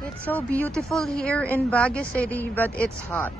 It's so beautiful here in Baguio City, but it's hot.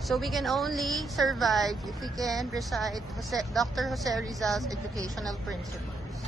So we can only survive if we can recite Jose, Dr. Jose Rizal's educational principles.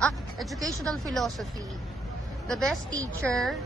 Ah, educational philosophy. The best teacher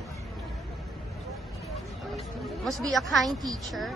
must be a kind teacher.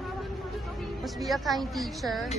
Must be a kind teacher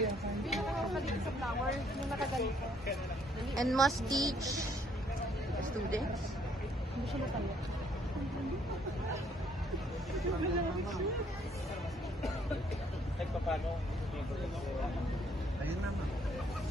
and must teach students.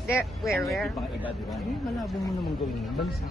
There, where, where? Malabo mo naman gawin yun. Bansa.